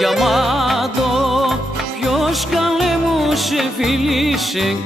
Διαμάντο, ποιος καλέ μου σε φιλήσε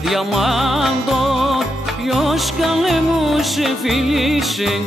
Διαμάντο, ποιος καλέ μου σε φιλήσε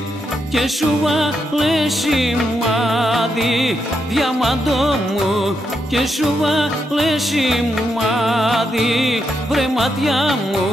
και σου βάλε σημάδι, διαμαντό μου και σου βάλε σημάδι, βρε ματιά μου.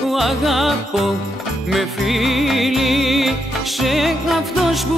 Που αγαπώ. Με φίλη σε αυτός που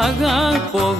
αγαπώ.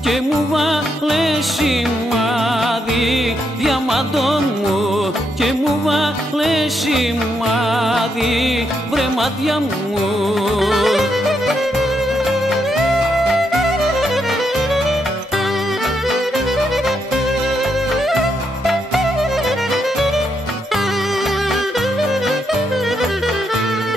Και μου βάλε σημάδι διαμαντών μου. Και μου βάλε σημάδι βρε μάτια μου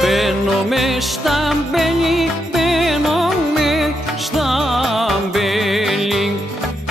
Μπαίνω με στα μπέλη, μπαίνω με στα μπέλη.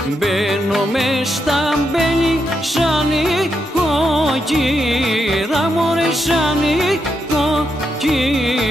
Μπαίνω με στα μπέλη σαν η κοκκύρα μωρέ σαν η κοκκύρα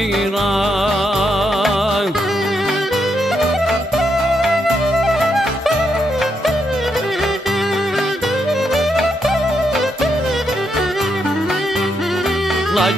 Να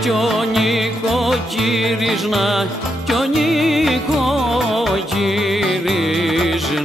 κι ο νοικοκύρης, να κι ο νοικοκύρης,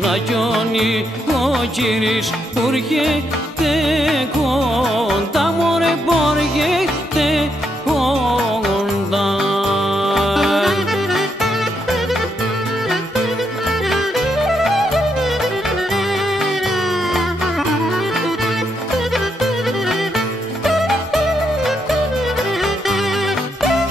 να κι ο νοικοκύρης που έρχεται κοντά,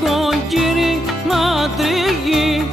νοικοκύρη να τριγύσουμε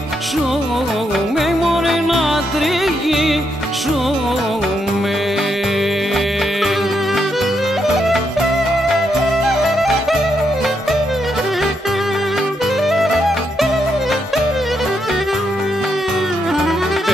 μωρέ να τριγύσουμε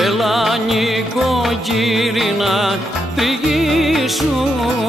Έλα νοικοκύρη να τριγύσουμε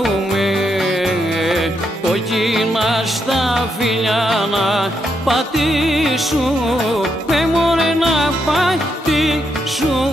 φιλιά να πατήσουμε μωρέ να πατήσουμε